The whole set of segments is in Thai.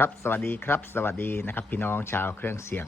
ครับสวัสดีครับ สวัสดีนะครับ พี่น้องชาวเครื่องเสียง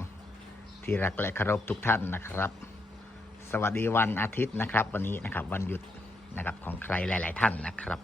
ที่รักและเคารพทุกท่านนะครับ สวัสดีวันอาทิตย์นะครับ วันนี้นะครับวันหยุดนะครับของใครหลาย ๆ ท่านนะครับ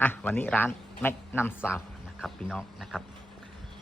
อะวันนี้ร้านแม็กนัมซาวนะครับพี่น้องนะครับ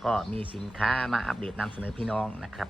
ก็มีสินค้ามาอัปเดตนำเสนอพี่น้องนะครับ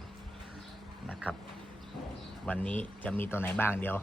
นะครับ วันนี้จะมีตัวไหนบ้างเดี๋ยว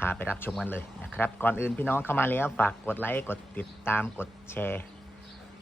พาไปรับชมกันเลยนะครับ ก่อนอื่นพี่น้องเข้ามาแล้วฝากกดไลค์กดติดตามกดแชร์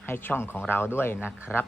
ให้ช่องของเราด้วยนะครับ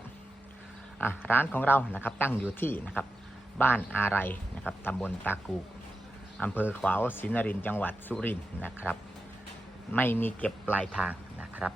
ร้านของเรานะครับตั้งอยู่ที่นะครับบ้านอาไรนะครับตำบลตากูอำเภอขวาวสินรินจังหวัดสุรินทร์นะครับ ไม่มีเก็บปลายทางนะครับ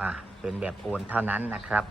อะเป็นแบบโอนเท่านั้นนะครับ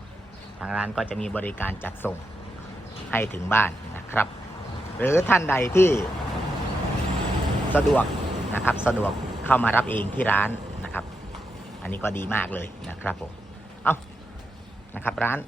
ทางร้านก็จะมีบริการจัดส่งให้ถึงบ้านนะครับ หรือท่านใดที่สะดวกนะครับสะดวกเข้ามารับเองที่ร้านนะครับ อันนี้ก็ดีมากเลยนะครับผม เอานะครับ ร้าน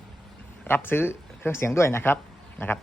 รับซื้อเครื่องเสียงด้วยนะครับนะครับ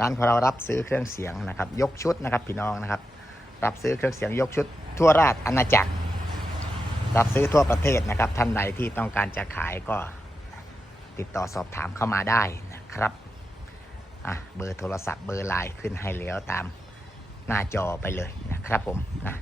ร้านของเรารับซื้อเครื่องเสียงนะครับ ยกชุดนะครับพี่น้องนะครับ รับซื้อเครื่องเสียงยกชุด ทั่วราชอาณาจักร รับซื้อทั่วประเทศนะครับ ท่านใดที่ต้องการจะขายก็ติดต่อสอบถามเข้ามาได้นะครับอะเบอร์โทรศัพท์เบอร์ไลน์ขึ้นให้แล้วตามหน้าจอไปเลยนะครับผมนะ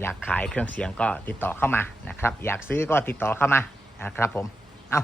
อยากขายเครื่องเสียงก็ติดต่อเข้ามานะครับ อยากซื้อก็ติดต่อเข้ามา นะครับผม เอา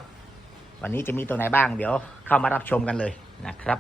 วันนี้จะมีตัวไหนบ้าง เดี๋ยวเข้ามารับชมกันเลยนะครับ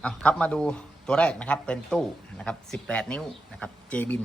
เอาครับมาดูตัวแรกนะครับเป็นตู้นะครับ 18 นิ้วนะครับเจบิน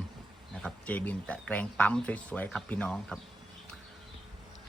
นะครับเจบินแต่แกรงปั๊มสวยๆครับพี่น้องครับ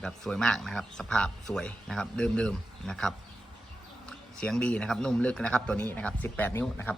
แบบสวยมากนะครับ สภาพสวยนะครับเดิมๆนะครับ เสียงดีนะครับนุ่มลึกนะครับ ตัวนี้นะครับ 18 นิ้วนะครับ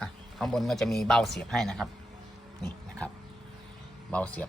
อะข้างบนก็จะมีเบ้าเสียบให้นะครับ นี่นะครับ เบ้าเสียบ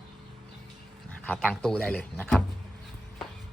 ขาตั้งตู้ได้เลยนะครับ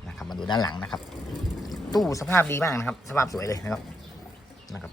นะครับ มาดูด้านหลังนะครับ ตู้สภาพดีมากนะครับ สภาพสวยเลยนะครับนะครับ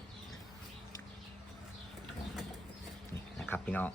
นะครับพี่น้อง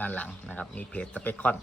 ด้านหลังนะครับ มีเพจสเปคคอน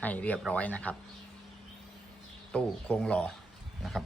ให้เรียบร้อยนะครับ ตู้โครงหล่อนะครับ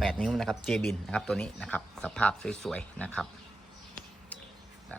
8นิ้วนะครับ เจบินนะครับตัวนี้นะครับ สภาพสวยๆนะครับ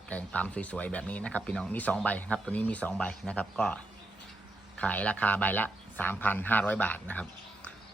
แกงปั๊มสวยๆแบบนี้นะครับพี่น้องมี 2 ใบครับ ตัวนี้มี 2 ใบนะครับก็ ขายราคาใบละ 3,500 บาทนะครับ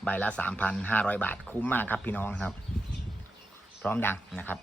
ใบละ 3,500 บาทคุ้มมากครับพี่น้องครับ พร้อมดังนะครับ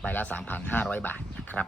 ใบละ 3,500 บาทนะครับ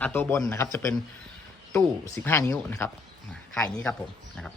อะตัวบนนะครับจะเป็นตู้ 15 นิ้วนะครับค่ายนี้ครับผมนะครับ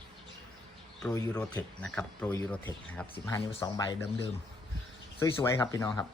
Pro Eurotech นะครับ Pro Eurotech นะครับ 15 นิ้ว 2 ใบเดิมๆสวยๆครับพี่น้องครับ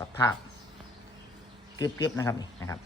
สภาพเกรียบๆนะครับนี่นะครับ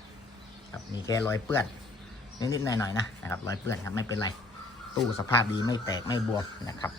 ครับมีแค่รอยเปื้อน นิดๆหน่อยๆนะนะครับรอยเปื้อนครับไม่เป็นไร ตู้สภาพดีไม่แตกไม่บวมนะครับ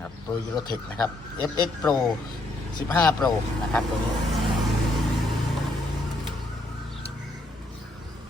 ครับ Pro Eurotech นะครับ FX Pro 15 Pro นะครับตัวนี้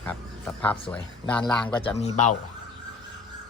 ครับสภาพสวยด้านล่างก็จะมีเบ้า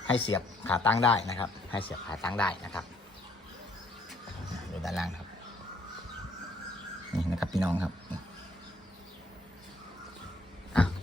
ให้เสียบขาตั้งได้นะครับ ให้เสียบขาตั้งได้นะครับดูด้านล่างครับนี่นะครับพี่น้องครับ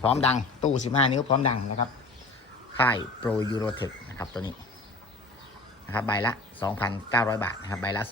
ร้อมดังตู้ 15 นิ้วพร้อมดังนะครับ ค่าย Pro Eurotech นะครับตัวนี้นะครับใบละ 2,900 บาทนะครับใบละ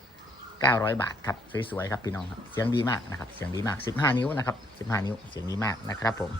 2,900 บาทครับสวยๆครับพี่น้องครับเสียงดีมากนะครับ เสียงดีมาก 15 นิ้วนะครับ 15 นิ้วเสียงดีมากนะครับผม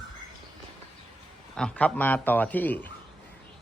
เอาครับมาต่อที่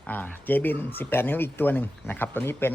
อ่าเจบิน 18 นิ้วอีกตัวหนึ่งนะครับ ตัวนี้เป็น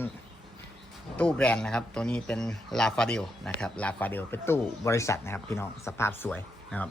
ตู้แบรนด์นะครับ ตัวนี้เป็นลาฟาเดลนะครับลาฟาเดลเป็นตู้บริษัทนะครับพี่น้องสภาพสวยนะครับ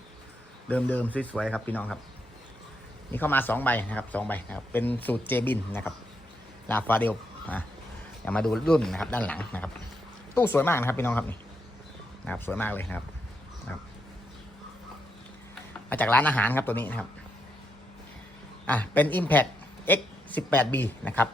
เดิมๆสวยๆครับพี่น้องครับ นี่เข้ามาสองใบนะครับสองใบนะครับ เป็นสูตรเจบินนะครับลาฟาเดลอะอย่ามาดูรุ่นนะครับ ด้านหลังนะครับ ตู้สวยมากนะครับพี่น้องครับนี่นะครับสวยมากเลยนะครับนะครับ มาจากร้านอาหารครับตัวนี้นะครับอะเป็น Impact X 18B นะครับ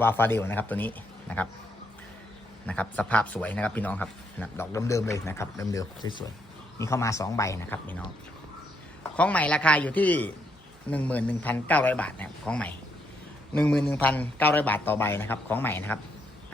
วาฟาเดลนะครับตัวนี้นะครับนะครับ สภาพสวยนะครับพี่น้องครับนะดอกเดิมๆเลยนะครับเดิมๆสวยๆมีเข้ามาสองใบนะครับพี่น้อง ของใหม่ราคาอยู่ที่หนึ่งหมื่นหนึ่งพันเก้าร้อยบาทนะครับของใหม่หนึ่งหมื่นหนึ่งพันเก้าร้อยบาทต่อใบนะครับของใหม่นะครับ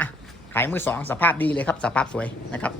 อะขายมือสองสภาพดีเลยครับ สภาพสวยนะครับ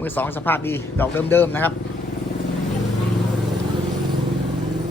มือสองสภาพดีดอกเดิมๆนะครับ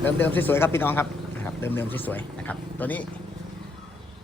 เดิมๆสวยๆครับพี่น้องครับนะครับ เดิมๆสวยๆนะครับ ตัวนี้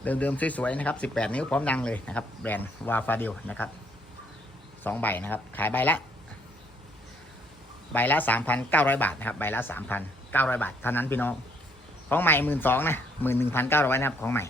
เดิมๆสวยๆนะครับ18นิ้วพร้อมดังเลยนะครับแบรนด์วาฟาเดลนะครับสองใบนะครับ ขายใบละ ใบละ3,900บาทนะครับใบละ3,900บาทเท่านั้นพี่น้อง ของใหม่หมื่นสองนะหมื่นหนึ่งพันเก้าร้อยนะครับของใหม่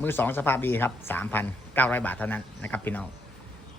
มือสองสภาพดีครับสามพันเก้าร้อยบาทเท่านั้นนะครับพี่น้อง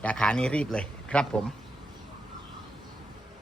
ราคานี้รีบเลยครับผม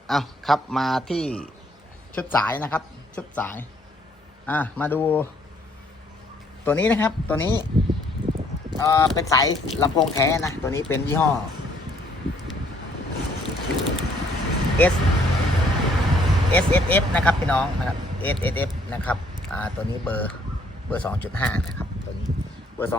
เอาครับมาที่ชุดสายนะครับ ชุดสาย อะมาดู ตัวนี้นะครับ ตัวนี้เอ่อเป็นสายลำโพงแท้นะ ตัวนี้เป็นยี่ห้อ S S S F นะครับพี่น้องนะครับ S S F นะครับอ่าตัวนี้เบอร์เบอร์ 2.5 นะครับตัวนี้เบอร์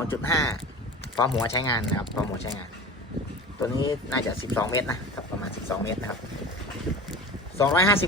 2.5 ฟอร์มหัวใช้งานนะครับฟอร์มหัวใช้งาน ตัวนี้น่าจะ 12 เมตรนะครับประมาณ 12 เมตรนะครับ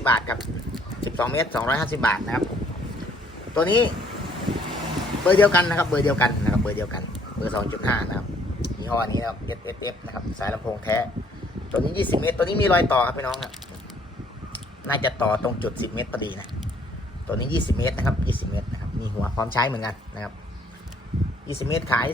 250 บาทครับ 12 เมตร 250 บาทนะครับ ตัวนี้เบอร์เดียวกันนะครับเบอร์เดียวกันนะครับเบอร์เดียวกันเบอร์ 2.5 นะครับยี่ห้อนี้นะครับ S S F นะครับสายลำโพงแท้ ตัวนี้ 20 เมตร ตัวนี้มีรอยต่อครับพี่น้องครับ น่าจะต่อตรงจุด 10 เมตรพอดีนะ ตัวนี้ 20 เมตรนะครับ 20 เมตรนะครับ มีหัวพร้อมใช้เหมือนกันนะครับ 20 เมตรขาย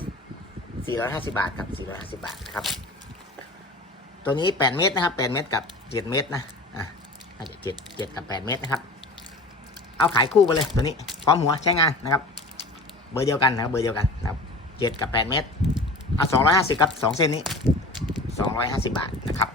450 บาทครับ 450 บาทนะครับ ตัวนี้ 8 เมตรนะครับ 8 เมตรกับ 7 เมตรนะอะน่าจะ7 7กับ 8 เมตรนะครับ เอาขายคู่ไปเลยตัวนี้ พร้อมหัวใช้งานนะครับ เบอร์เดียวกันนะครับ เบอร์เดียวกันนะครับ 7 กับ 8 เมตร เอา 250ครับ2เส้นนี้ 250 บาทนะครับ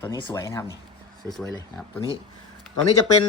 ตัวนี้สวยนะครับนี่สวยๆเลยนะครับ ตัวนี้ตัวนี้จะเป็น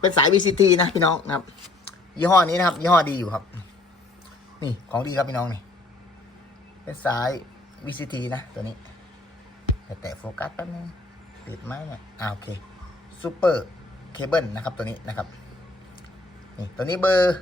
เป็นสาย VCT นะพี่น้องนะครับ ยี่ห้อนี้นะครับ ยี่ห้อดีอยู่ครับ นี่ของดีครับพี่น้องนี่ เป็นสาย VCT นะ ตัวนี้แต่แตะโฟกัสแป๊บนึงติดไหมเนี่ยอ่าโอเคซูเปอร์เคเบิลนะครับตัวนี้นะครับนี่ตัวนี้เบอร์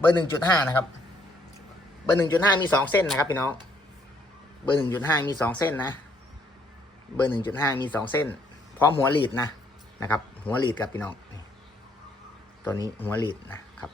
เบอร์หนึ่งจุดห้านะครับ เบอร์หนึ่งจุดห้ามีสองเส้นนะครับพี่น้อง เบอร์หนึ่งจุดห้ามีสองเส้นนะ เบอร์หนึ่งจุดห้ามีสองเส้น พร้อมหัวหลีดนะนะครับ หัวหลีดกับพี่น้องตัวนี้หัวหลีดนะครับ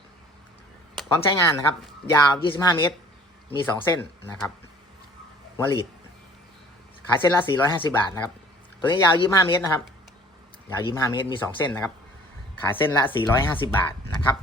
พร้อมใช้งานนะครับ ยาว25เมตร มี2เส้นนะครับ หัวหลีด ขายเส้นละ450บาทนะครับ ตัวนี้ยาว25เมตรนะครับ ยาว25เมตรมี2เส้นนะครับ ขายเส้นละ450บาทนะครับ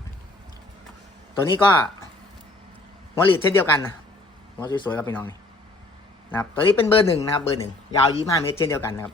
ตัวนี้ก็หัวหลีดเช่นเดียวกันนะหัวสวยๆครับพี่น้องนี่ นะครับตัวนี้เป็นเบอร์หนึ่งนะครับเบอร์หนึ่งยาว25เมตรเช่นเดียวกันนะครับ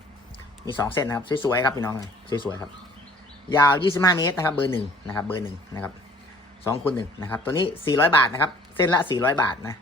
มี2เส้นนะครับสวยๆครับพี่น้องสวยๆครับยาว 25 เมตรนะครับ เบอร์หนึ่งนะครับ เบอร์หนึ่งนะครับสองคูณหนึ่งนะครับ ตัวนี้ 400 บาทนะครับ เส้นละ 400 บาทนะ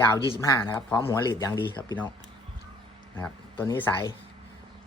ยาว 25 นะครับ พร้อมหัวหลีดอย่างดีครับพี่น้อง นะครับ ตัวนี้สาย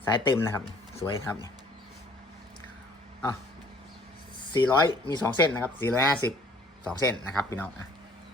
สายเต็มนะครับ สวยครับอะ400 มี 2 เส้นนะครับ 450 2 เส้นนะครับ พี่น้อง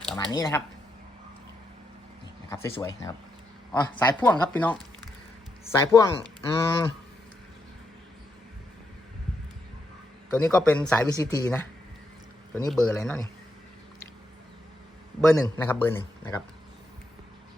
ประมาณนี้นะครับ นะครับ สวยๆ นะครับ อ๋อสายพ่วงครับพี่น้อง สายพ่วง อืม ตัวนี้ก็เป็นสาย VCT นะ ตัวนี้เบอร์อะไรเนาะนี่ เบอร์หนึ่งนะครับ เบอร์หนึ่งนะครับ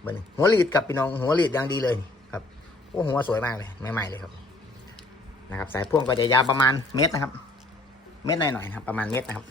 เบอร์หนึ่งหัวลีดกับพี่น้อง หัวลีดอย่างดีเลยครับ โอ้หัวสวยมากเลย ใหม่ๆเลยครับ นะครับ สายพ่วงก็จะยาวประมาณเมตรนะครับ เมตรหน่อยๆนะครับ ประมาณเมตรนะครับ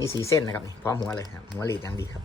มีสีเส้นนะครับนี่พร้อมหัวเลยครับ หัวลีดอย่างดีครับ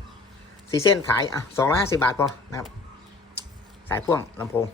สีเส้นขายอะสองร้อยห้าสิบาทพอนะครับ สายพ่วงลำโพง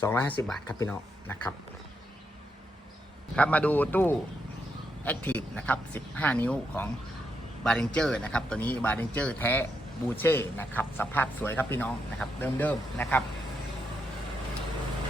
สองร้อยห้าสิบาทครับพี่น้องนะครับ ครับมาดูตู้ Active นะครับ 15 นิ้วของ b a r เ n นเจอร์นะครับ ตัวนี้ b a r เ n นเจอร์แท้บูเช่นะครับ สภาพสวยครับพี่น้องนะครับ เดิมๆนะครับ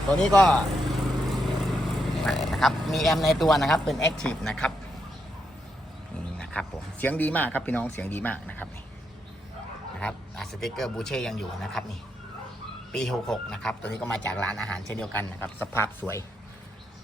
ตัวนี้ก็นะครับ มีแอมในตัวนะครับ เป็น Active นะครับนี่นะครับผม เสียงดีมากครับพี่น้อง เสียงดีมากนะครับนี่นะครับอะสติกเกอร์บูเช่ยังอยู่นะครับนี่ ปี 66 นะครับ ตัวนี้ก็มาจากร้านอาหารเช่นเดียวกันนะครับ สภาพสวย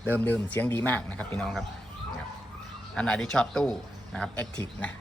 เดิมๆเสียงดีมากนะครับพี่น้องครับนะครับอันไหนที่ชอบตู้นะครับ Active นะ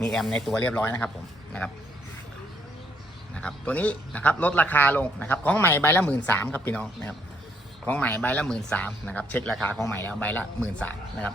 มีแอมในตัวเรียบร้อยนะครับผมนะครับนะครับตัวนี้นะครับลดราคาลงนะครับ ของใหม่ใบละหมื่นสามครับพี่น้องนะครับของใหม่ใบละหมื่นสามนะครับเช็คราคาของใหม่แล้วใบละหมื่นสามนะครับ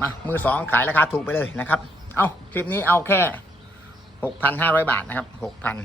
มามือสองขายราคาถูกไปเลยนะครับ เอาคลิปนี้เอาแค่หกพันห้าร้อยบาทนะครับหกพัน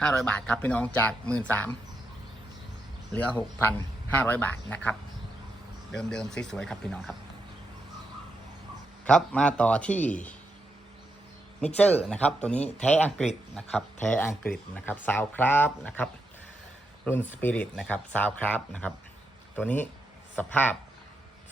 ห้าร้อยบาทครับพี่น้องจากหมื่นสามเหลือหกพันห้าร้อยบาทนะครับ เดิมๆสวยๆครับพี่น้องครับ ครับมาต่อที่มิกเซอร์นะครับ ตัวนี้แท้อังกฤษนะครับ แท้อังกฤษนะครับซาวคราฟนะครับ รุ่นสปิริตนะครับซาวคราฟนะครับ ตัวนี้สภาพ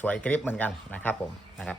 สวยกริบเหมือนกันนะครับผมนะครับ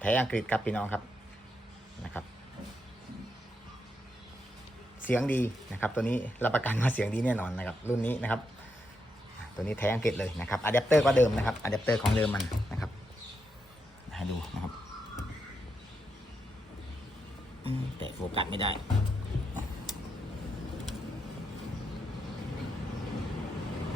แท้อังกฤษครับพี่น้องครับนะครับ เสียงดีนะครับ ตัวนี้รับประกันว่าเสียงดีแน่นอนนะครับ รุ่นนี้นะครับ ตัวนี้แท้อังกฤษเลยนะครับอะแดปเตอร์ก็เดิมนะครับอะแดปเตอร์ของเดิมมันนะครับให้ดูนะครับแต่โฟกัสไม่ได้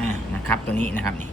อ่านะครับตัวนี้นะครับนี่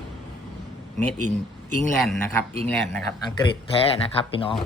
made in England นะครับ England นะครับ อังกฤษแท้นะครับพี่น้อง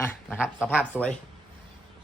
อะนะครับ สภาพสวย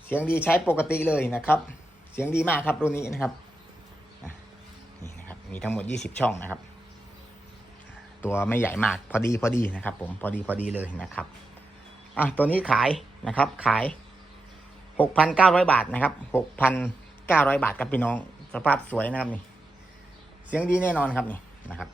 เสียงดีใช้ปกติเลยนะครับ เสียงดีมากครับรุ่นนี้นะครับนี่นะครับมีทั้งหมด 20 ช่องนะครับ ตัวไม่ใหญ่มากพอดีพอดีนะครับ ผมพอดีพอดีเลยนะครับอะตัวนี้ขายนะครับขาย 6,900 บาทนะครับ 6,900 บาทครับพี่น้องสภาพสวยนะครับนี่ เสียงดีแน่นอนครับนี่นะครับ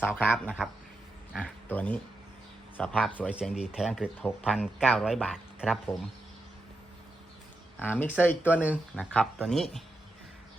สาวครับนะครับ อะตัวนี้ ภาพสวยเสียงดีแท้อังกฤษ6,900 บาทครับผมอ่ามิกเซอร์อีกตัวหนึ่งนะครับ ตัวนี้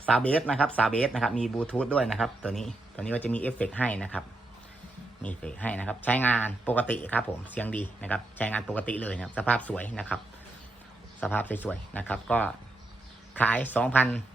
ซาเบสนะครับซาเบสนะครับ มีบลูทูธด้วยนะครับ ตัวนี้ตัวนี้ก็จะมีเอฟเฟกต์ให้นะครับ มีเอฟเฟกต์ให้นะครับ ใช้งานปกติครับผมเสียงดีนะครับ ใช้งานปกติเลยนะครับ สภาพสวยนะครับ สภาพสวยๆนะครับ ก็ขาย 2,000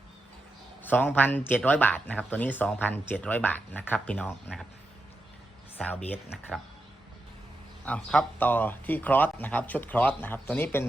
2,700 บาทนะครับ ตัวนี้ 2,700 บาทนะครับ พี่น้องนะครับซาวเบสนะครับ อาครับต่อที่ครอสนะครับชุดครอสนะครับ ตัวนี้เป็น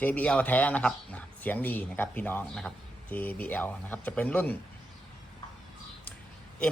JBL แท้นะครับนะเสียงดีนะครับพี่น้องนะครับ JBL นะครับจะเป็นรุ่น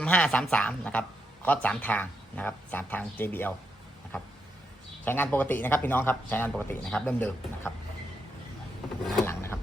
M533 นะครับครอสสามทางนะครับสามทาง JBL นะครับใช้งานปกตินะครับพี่น้องครับใช้งานปกตินะครับเดิมๆนะครับด้านหลังนะครับ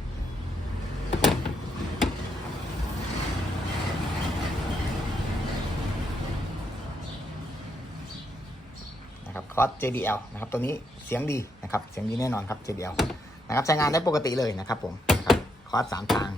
นะครับค อร์ส JBL นะครับตัวนี้เสียงดีนะครับเสียงดีแน่นอนครับ JBL นะครับใช้งานได้ปกติเลยนะครับผมนะครับคอร์สสามทาง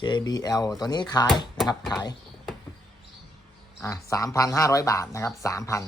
JBL ตัวนี้ขายนะครับขายอ่าสามพันห้าร้อยบาทนะครับสามพัน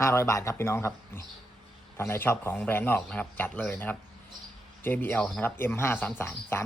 ห้าร้อยบาทครับพี่น้องครับนี่ท่านใดชอบของแบรนด์นอกนะครับจัดเลยนะครับ JBL นะครับ M533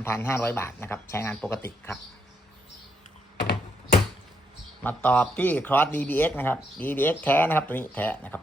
3,500 บาทนะครับ ใช้งานปกติครับ มาตอบที่ครอส DBX นะครับ DBX แท้นะครับตัวนี้แท้นะครับ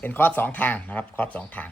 เป็นครอสสองทางนะครับครอสสองทาง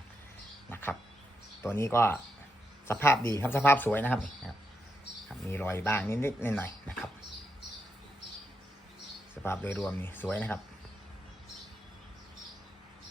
นะครับ ตัวนี้ก็สภาพดีครับสภาพสวยนะครับมีรอยบ้างนิดๆหน่อยๆนะครับ สภาพโดยรวมนี่สวยนะครับ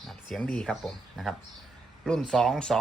นะครับ เสียงดีครับผมนะครับ รุ่น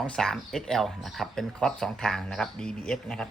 223 XL นะครับ เป็นคอร์สสองทางนะครับ DBX นะครับ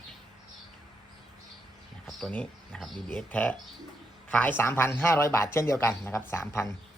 นะครับตัวนี้นะครับ DBX แท้ ขาย 3,500 บาทเช่นเดียวกันนะครับ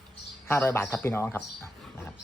3,500 บาทครับพี่น้องครับนะครับ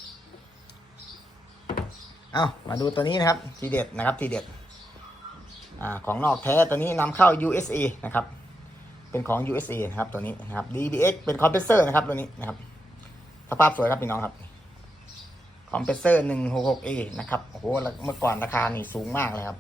เอามาดูตัวนี้นะครับทีเด็ดนะครับทีเด็ดอ่าของนอกแท้ตัวนี้นำเข้า USA นะครับเป็นของ USA นะครับตัวนี้นะครับ DBX เป็นคอมเพรสเซอร์นะครับตัวนี้นะครับสภาพสวยครับพี่น้องครับคอมเพรสเซอร์ 166A นะครับ โอ้โห เมื่อก่อนราคานี่สูงมากเลยครับ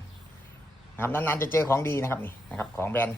นะครับ นานๆจะเจอของดีนะครับนี่นะครับ ของแบรนด์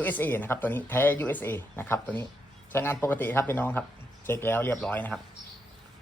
USA นะครับตัวนี้แท้ USA นะครับตัวนี้ใช้งานปกติครับพี่น้องครับ เช็คแล้วเรียบร้อยนะครับ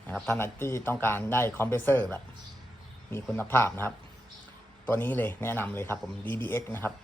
นะครับท่านไหนที่ต้องการได้คอมเพรสเซอร์แบบ มีคุณภาพนะครับ ตัวนี้เลยแนะนำเลยครับผม DBX นะครับ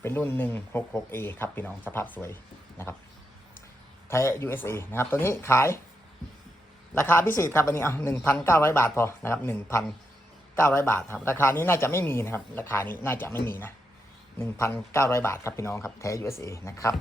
เป็นรุ่น 166A ครับพี่น้องสภาพสวยนะครับแท้ USA นะครับตัวนี้ขาย ราคาพิเศษครับอันนี้เอาหนึ่งพันเก้าร้อยบาทพอนะครับหนึ่งพันเก้าร้อยบาทครับ ราคานี้น่าจะไม่มีนะครับ ราคานี้น่าจะไม่มีนะ หนึ่งพันเก้าร้อยบาทครับพี่น้องครับแท้ USA นะครับ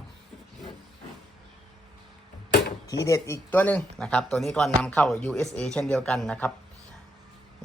ทีเด็ดอีกตัวหนึ่งนะครับ ตัวนี้ก็นำเข้า USA เช่นเดียวกันนะครับ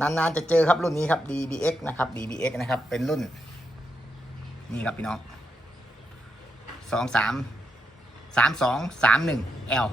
นานๆจะเจอครับรุ่นนี้ครับ DBX นะครับ DBX นะครับเป็นรุ่น นี่ครับพี่น้องสองสามสามสองสามหนึ่ง L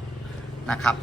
นะครับ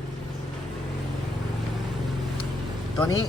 ตัวนี้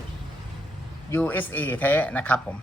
USA แท้นะครับผม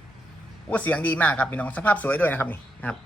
ว่าเสียงดีมากครับพี่น้องสภาพสวยด้วยนะครับนี่นะครับ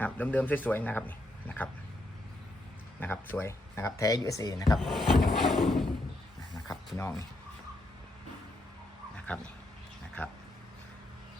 ครับเดิมๆสวยๆนะครับนี่นะครับนะครับสวยนะครับแท้ USA นะครับนะครับพี่น้องนี่นะครับนี่นะครับ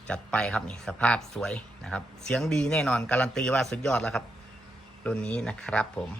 จัดไปครับนี่สภาพสวยนะครับ เสียงดีแน่นอนการันตีว่าสุดยอดแล้วครับ รุ่นนี้นะครับผม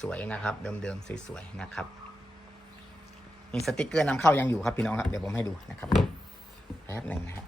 สวยๆนะครับ เดิมๆสวยๆนะครับ มีสติกเกอร์นำเข้ายังอยู่ครับพี่น้องครับ เดี๋ยวผมให้ดูนะครับแป๊บหนึ่งนะครับ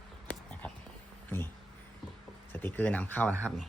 นะครับ นี่สติกเกอร์นำเข้านะครับนี่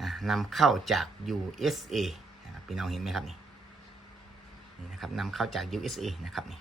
อ่านำเข้าจาก USA นะครับพี่น้องเห็นไหมครับนี่นี่นะครับนำเข้าจาก USA นะครับนี่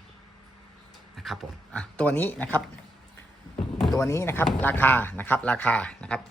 นะครับผมอะตัวนี้นะครับ ตัวนี้นะครับราคานะครับราคานะครับ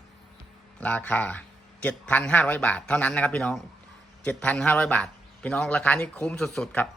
ราคา7,500 บาท เท่านั้นนะครับพี่น้อง 7,500 บาท พี่น้องราคานี้คุ้มสุดๆครับ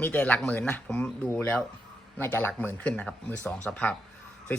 มีแต่หลักหมื่นนะ ผมดูแล้วน่าจะหลักหมื่นขึ้นนะครับ มือสองสภาพ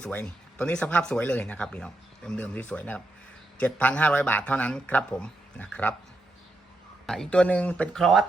สวยๆนี่ตัวนี้สภาพสวยเลยนะครับพี่น้องเดิมๆสวยๆนะครับ7,500บาทเท่านั้นครับผมนะครับอีกตัวหนึ่งเป็นครอส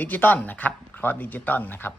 ดิจิตอลนะครับ ครอสดิจิตอลนะครับ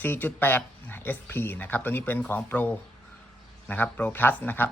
4.8 SP นะครับ ตัวนี้เป็นของ Pro นะครับ Pro Plus นะครับ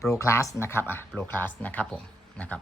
Pro Class นะครับ อะ Pro Class นะครับผม นะครับ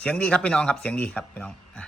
เสียงดีครับพี่น้องครับ เสียงดีครับพี่น้องอะ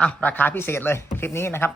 อ้าวราคาพิเศษเลยคลิปนี้นะครับ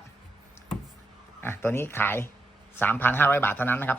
อะตัวนี้ขาย 3,500 บาทเท่านั้นนะครับ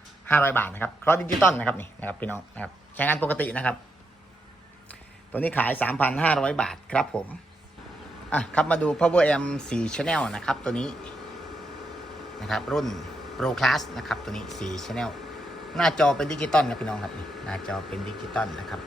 3,500 บาทนะครับครอสดิจิตอลนะครับนี่นะครับพี่น้องนะครับใช้งานปกตินะครับ ตัวนี้ขาย 3,500 บาทครับผมอะครับมาดู Power M 4 Channel นะครับตัวนี้นะครับรุ่น Pro Class นะครับตัวนี้ 4 Channel หน้าจอเป็นดิจิตอลครับพี่น้องครับนี่หน้าจอเป็นดิจิตอลนะครับ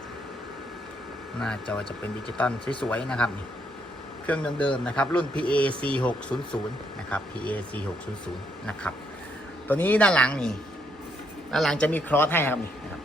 หน้าจอจะเป็นดิจิตอลสวยๆนะครับนี่เครื่องเดิมๆนะครับ รุ่น PA C600 นะครับ PA C600 นะครับ ตัวนี้ด้านหลังนี่ ด้านหลังจะมีครอสให้นะครับนี่นะครับ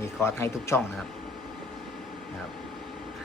มีครอสให้ทุกช่องนะครับนะครับ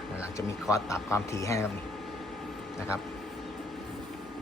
ด้านหลังจะมีครอสปรับความถี่ให้นะครับนี่นะครับ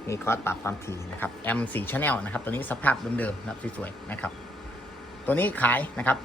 มีคอร์สปรับความถี่นะครับ M4 Channel นะครับ ตัวนี้สภาพเดิมๆนะครับสวยๆนะครับ ตัวนี้ขายนะครับ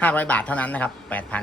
500 บาทเท่านั้นนะครับ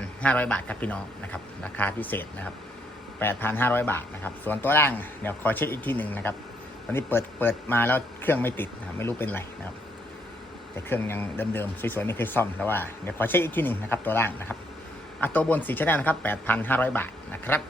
8,500 บาทครับพี่น้องนะครับ ราคาพิเศษนะครับ 8,500 บาทนะครับ ส่วนตัวล่างเดี๋ยวขอเช็คอีกที่หนึ่งนะครับตอนนี้เปิดเปิดมาแล้วเครื่องไม่ติดนะครับไม่รู้เป็นไรนะครับ แต่เครื่องยังเดิมๆสวยๆไม่เคยซ่อมแล้วว่าเดี๋ยวขอเช็คอีกที่หนึ่งนะครับ ตัวล่างนะครับอะตัวบนสีชแนลนะครับ 8,500 บาทนะครับ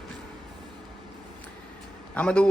เอามาดู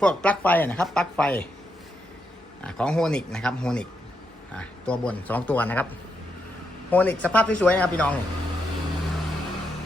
พวกปลั๊กไฟนะครับปลั๊กไฟของโฮนิกนะครับโฮนิกตัวบนสองตัวนะครับ โฮนิกสภาพสวยๆนะครับพี่น้อง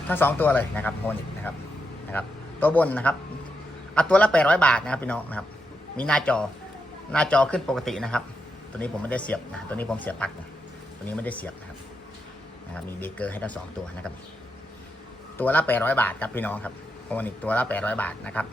ทั้งสองตัวเลยนะครับโฮนิกนะครับนะครับ ตัวบนนะครับอัตัวละแปดร้อยบาทนะครับพี่น้องนะครับมีหน้าจอหน้าจอขึ้นปกตินะครับ ตัวนี้ผมไม่ได้เสียบนะตัวนี้ผมเสียบปลั๊กนะตัวนี้ไม่ได้เสียบนะครับนะครับมีเบเกอร์ให้ทั้งสองตัวนะครับ ตัวละแปดร้อยบาทครับพี่น้องครับโฮนิกตัวละแปดร้อยบาทนะครับ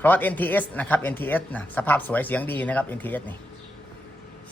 ครอส NTS นะครับ NTS นะสภาพสวยเสียงดีนะครับ NTS นี่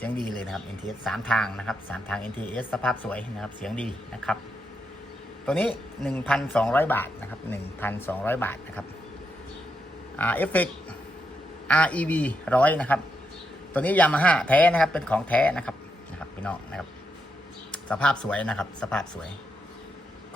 สียงดีเลยนะครับ NTS สามทางนะครับสามทาง NTS สภาพสวยนะครับ เสียงดีนะครับ ตัวนี้ 1,200 บาทนะครับ 1,200 บาทนะครับอ่าเอฟเฟก REV ร้อยนะครับ ตัวนี้ยามาฮ่าแท้นะครับ เป็นของแท้นะครับนะครับพี่น้องนะครับ สภาพสวยนะครับ สภาพสวย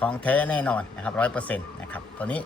ของแท้แน่นอนนะครับร้อยเปอร์เซ็นต์นะครับ ตัวนี้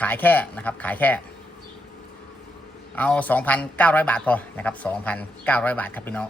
ขายแค่นะครับ ขายแค่ เอา 2,900 บาทพอนะครับ 2,900 บาทครับพี่น้อง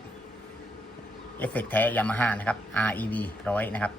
เอฟเฟกต์แท้ยามาฮ่านะครับ REV ร้อยนะครับ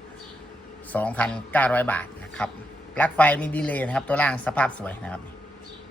2,900 บาทนะครับปลั๊กไฟมีดีเลย์นะครับ ตัวล่างสภาพสวยนะครับ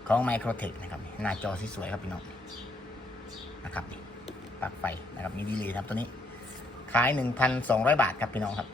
ของ Microtech นะครับ หน้าจอสวยครับพี่น้องนะครับปลั๊กไฟนะครับมีดีเลย์ครับตัวนี้ ขาย 1,200 บาทครับพี่น้องครับ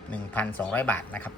1,200 บาทนะครับ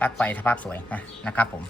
ปลั๊กไฟสภาพสวยนะนะครับผม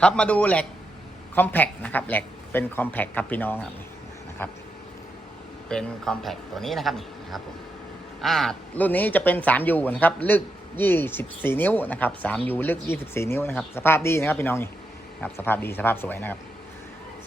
ครับมาดูแหลกคอมแพคนะครับแหลกเป็นคอมแพคครับพี่น้องครับนะครับ เป็นคอมแพคตัวนี้นะครับนี่นะครับผมอ่ารุ่นนี้จะเป็น 3U นะครับ ลึก 24 นิ้วนะครับ 3U ลึก 24 นิ้วนะครับ สภาพดีนะครับพี่น้องนี่นะครับสภาพดีสภาพสวยนะครับ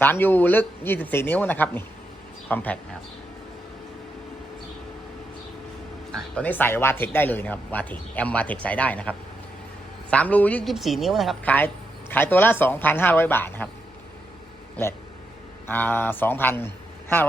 3U ลึก 24 นิ้วนะครับนี่คอมแพคนะครับอะตัวนี้ใส่วาเทคได้เลยนะครับวาเทคแอมวาเทคใส่ได้นะครับ3รูยึก24นิ้วนะครับขาย ขายตัวละ2,500บาทครับเหล็กอ่า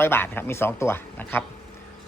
2,500บาทครับมี2ตัวนะครับ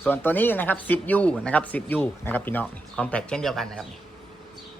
ส่วนตัวนี้นะครับ 10U นะครับ 10U นะครับพี่น้องคอมแพคเช่นเดียวกันนะครับนี่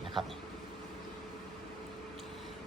นะครับ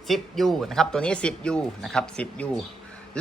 10U นะครับ ตัวนี้ 10U นะครับ 10U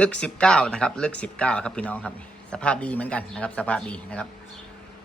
ลึก19นะครับ ลึก19ครับพี่น้องครับ สภาพดีเหมือนกันนะครับ สภาพดีนะครับ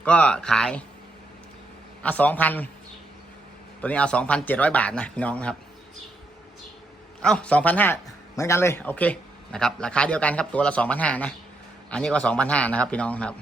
ก็ขายอะ2,000ตัวนี้เอา2,700บาทนะพี่น้องนะครับ เอาสองพันห้าเหมือนกันเลยโอเคนะครับราคาเดียวกันครับตัวละสองพันห้านะอันนี้ก็สองพันห้านะครับพี่น้องครับ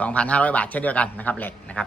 สองพันห้าร้อยบาทเช่นเดียวกันนะครับเหล็กนะครับ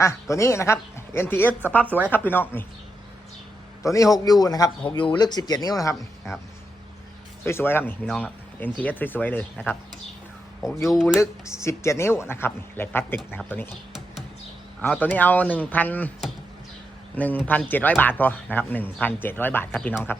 อะตัวนี้นะครับ NTS สภาพสวยครับพี่น้องนี่ตัวนี้ 6U นะครับ 6U ลึก 17 นิ้วนะครับนะครับสวยๆครับนี่พี่น้องครับ NTS สวยๆเลยนะครับ 6U ลึก 17 นิ้วนะครับเหล็กพลาสติกนะครับตัวนี้ เอาตัวนี้เอา 1,000 1,700บาทพอนะครับ1,700บาทครับพี่น้องครับ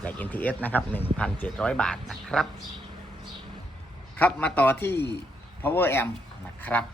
แหลก NTS นะครับ1,700บาทนะครับ ครับมาต่อที่ power amp นะครับ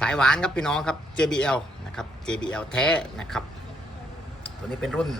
สายหวานครับพี่น้องครับ JBL นะครับ JBL แท้นะครับ ตัวนี้เป็นรุ่น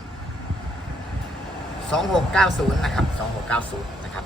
2690 นะครับ 2690 นะครับ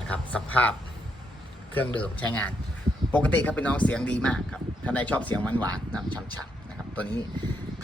นะครับสภาพเครื่องเดิมใช้งาน ปกติครับพี่น้องเสียงดีมากครับถ้าใดชอบเสียงหวานๆนะช่ำๆนะครับ ตัวนี้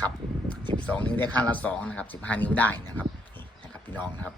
ขับ 12 นิ้วได้ข้างละ2นะครับ 15 นิ้วได้นะครับนี่นะครับพี่น้องนะครับ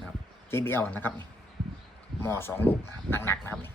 นะครับ JBL นะครับนี่หมอสองลูกหนักๆนะครับนี่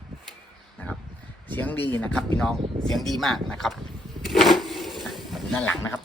นะครับ เสียงดีนะครับพี่น้องเสียงดีมากนะครับมาดูด้านหลังนะครับ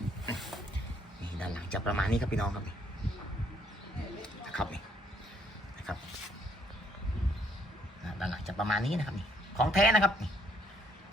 นี่ด้านหลังจะประมาณนี้ครับพี่น้องครับนี่นะครับนี่นะครับด้านหลังจะประมาณนี้นะครับนี่ของแท้นะครับนี่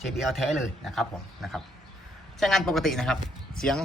JBL แท้เลยนะครับผมนะครับ ใช้งานปกตินะครับ เสียง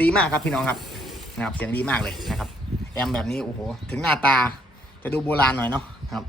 ดีมากครับพี่น้องครับนะครับ เสียงดีมากเลยนะครับ แอมแบบนี้โอ้โหถึงหน้าตาจะดูโบราณหน่อยเนาะนะครับ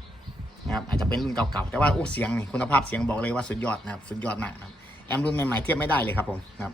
นะครับ อาจจะเป็นรุ่นเก่าๆแต่ว่าโอ้เสียงนี่คุณภาพเสียงบอกเลยว่าสุดยอดนะครับ สุดยอดมากนะครับแอมรุ่นใหม่ๆเทียบไม่ได้เลยครับผมนะครับ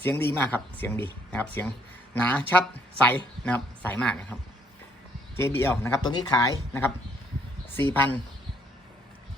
เสียงดีมากครับ เสียงดีนะครับ เสียงหนาชัดใสนะครับใสมากนะครับ JBL นะครับ ตัวนี้ขายนะครับ4,000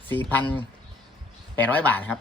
4,800 บาทนะครับ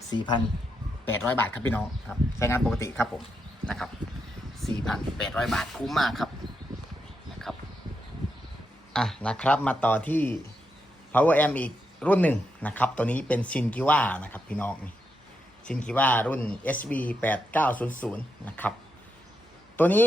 4,800 บาทครับพี่น้องครับใช้งานปกติครับผมนะครับ 4,800 บาทคุ้มมากครับนะครับอะนะครับมาต่อที่ power amp อีกรุ่นหนึ่งนะครับ ตัวนี้เป็นชินกิว่านะครับพี่น้องนี่ชินกิว่ารุ่น SB 8900นะครับ ตัวนี้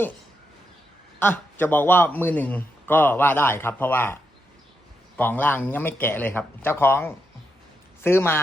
อะจะบอกว่ามือหนึ่งก็ว่าได้ครับ เพราะว่ากล่องล่างยังไม่แกะเลยครับ เจ้าของซื้อมา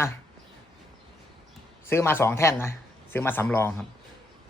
ซื้อมาสองแท่นนะซื้อมาสำรองครับ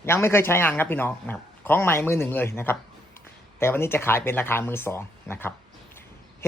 ยังไม่เคยใช้งานครับพี่น้องนะครับของใหม่มือหนึ่งเลยนะครับ แต่วันนี้จะขายเป็นราคามือสองนะครับ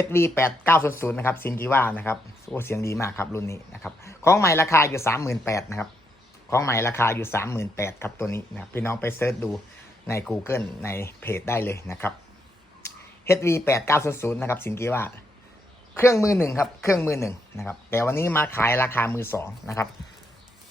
HV 8 9 0 0นะครับซินจิว่านะครับโอ้เสียงดีมากครับรุ่นนี้นะครับของใหม่ราคาอยู่38,000นแปดนะครับของใหม่ราคาอยู่38,000ครับตัวนี้นะพี่น้องไปเซิร์ชดูใน Google ในเพจได้เลยนะครับ HV 8 9 0 0นะครับซินจิว่า เครื่องมือหนึ่งครับ เครื่องมือหนึ่งนะครับ แต่วันนี้มาขายราคามือสองนะครับ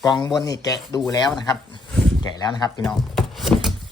กล่องบนนี่แกะดูแล้วนะครับ แกะแล้วนะครับพี่น้อง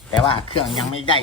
แต่ว่าเครื่องยังไม่ได้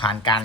ผ่านการ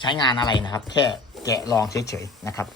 ใช้งานอะไรนะครับ แค่แกะลองเฉยๆนะครับ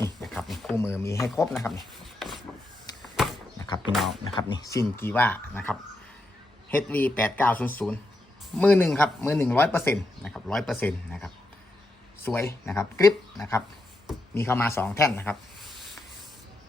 นี่นะครับนี่คู่มือมีให้ครบนะครับนี่นะครับพี่น้องนะครับนี่ซินกีว่านะครับ HV 8 9 0 0มือหนึ่งครับมือหนึ่งร้อยเปอร์เซ็นต์นะครับร้อยเปอร์เซ็นต์นะครับสวยนะครับกริปนะครับ มีเข้ามาสองแท่นนะครับ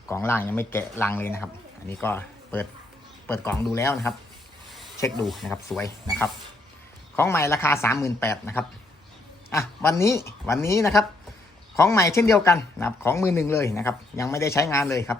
กล่องล่างยังไม่แกะลังเลยนะครับ นนี้ก็เปิดเปิดกล่องดูแล้วนะครับ เช็คดูนะครับสวยนะครับ ของใหม่ราคา 38,000นะครับอะวันนี้วันนี้นะครับ ของใหม่เช่นเดียวกันนะครับของมือหนึ่งเลยนะครับ ยังไม่ได้ใช้งานเลยครับ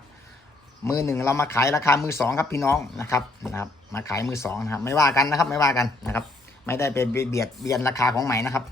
มือหนึ่งเรามาขายราคามือสองครับพี่น้องนะครับนะครับ มาขายมือสองนะครับ ไม่ว่ากันนะครับ ไม่ว่ากันนะครับ ไม่ได้เป็นเบียดเบียนราคาของใหม่นะครับ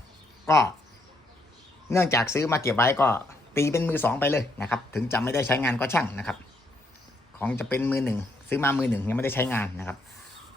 ก็เนื่องจากซื้อมาเก็บไว้ก็ตีเป็นมือสองไปเลยนะครับ ถึงจะไม่ได้ใช้งานก็ช่างนะครับ ของจะเป็นมือหนึ่งซื้อมามือหนึ่งยังไม่ได้ใช้งานนะครับ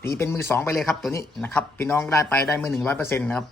ตีเป็นมือสองไปเลยครับตัวนี้นะครับพี่น้องได้ไปได้มือหนึ่งร้อยเปอร์เซ็นต์นะครับ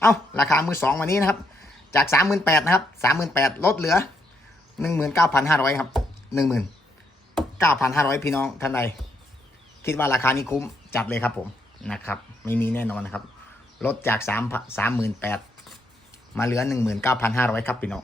เอ้าราคามือสองวันนี้นะครับ จากสามหมื่นแปดนะครับสามหมื่นแปดลดเหลือหนึ่งหมื่นเก้าพันห้าร้อยครับหนึ่งหมื่นเก้าพันห้าร้อยพี่น้องท่านใด คิดว่าราคานี้คุ้มจัดเลยครับผมนะครับ ไม่มีแน่นอนนะครับ ลดจากสามสามหมื่นแปดมาเหลือหนึ่งหมื่นเก้าพันห้าร้อยครับพี่น้อง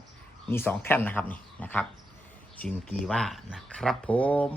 มีสองแท่นนะครับนี่นะครับ ชิงกีว่านะครับผม